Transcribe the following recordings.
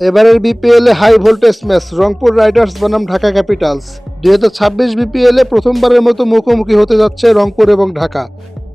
এবারের বিপিএলে high voltage match Rangpur Riders বনাম ঢাকা ক্যাপিটালস দুই ছাব্বিশ বিপিএলে প্রথমবারের মতো মুখোমুখি হতে যাচ্ছে রংপুর এবং ঢাকা।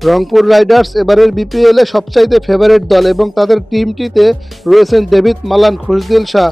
রংপুর রাইডার্স এবারের বিপিএলে সবচাইতে ফেভারিট দল এবং তাদের টিমটিতে রয়েছেন David Malan, Khushdil Shah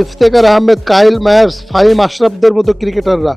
Iftikhar Ahmed, Kyle Mayers, Faheem আশরাফদের মতো ক্রিকেটাররা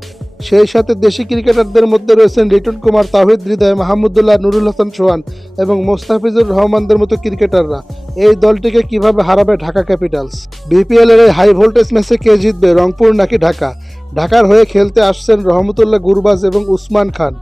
সেই সাথে দেশি ক্রিকেটারদের মধ্যে রয়েছেন রিটন কুমার, তাহিদ হৃদয়, মাহমুদুল্লাহ, নুরুল হাসান সোহান এবং মোস্তাফিজুর রহমানদের মতো ক্রিকেটাররা। এই দলটিকে কীভাবে হারাবে ঢাকা ক্যাপিটালস? বিপিএল এর এই হাই ভোল্টেজ ম্যাচে কে জিতবে? রংপুর নাকি ঢাকা? ঢাকার হয়ে খেলতে আসছেন রহমতুল্লাহ গুরবাজ এবং উসমান খান।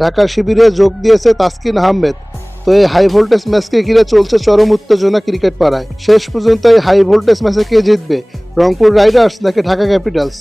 ঢাকা শিবিরে যোগ দিয়েছে তাসকিন আহমেদ। তো এই হাই ভোল্টেজ ম্যাচকে ঘিরে চলছে চরম উত্তেজনা ক্রিকেট পাড়ায়। শেষ পর্যন্ত এই হাই ভোল্টেজ ম্যাচে কে জিতবে? রংপুর রাইডার্স নাকি ঢাকা ক্যাপিটালস?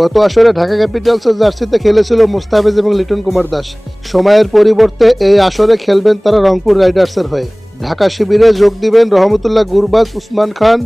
গত আসরে ঢাকা ক্যাপিটালসের জার্সিতে খেলেছিল মুস্তাফিজ এবং লিটন কুমার দাস। সময়ের পরিবর্তে এই আসরে খেলবেন তারা রংপুর রাইডার্সের হয়ে। ঢাকা শিবিরে যোগ দিবেন রহমতুল্লাহ গুরবাজ, উসমান খান,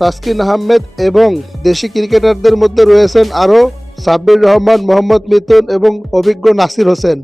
তাসকিন আহমেদ এবং দেশি ক্রিকেটারদের মধ্যে রয়েছেন আরও সাব্বির রহমান, মোহাম্মদ মিথুন এবং অভিজ্ঞ নাসির হোসেন।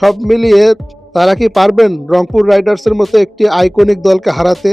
সব মিলিয়ে তারা কি পারবেন রংপুর রাইডার্সের মতো একটি আইকনিক দলকে হারাতে?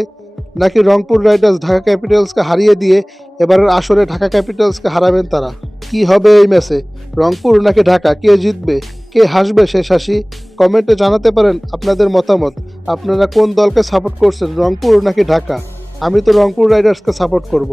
নাকি রংপুর রাইডার্স ঢাকা ক্যাপিটালসকে হারিয়ে দিয়ে এবারের আসরে ঢাকা ক্যাপিটালসকে হারাবেন তারা? কি হবে এই ম্যাচে? রংপুর নাকি ঢাকা? কে জিতবে? কে হাসবে শেষ হাসি কমেন্টে জানাতে পারেন আপনাদের মতামত। আপনারা কোন দলকে সাপোর্ট করছেন, রংপুর নাকি ঢাকা? আমি তো রংপুর রাইডার্সকে সাপোর্ট করব।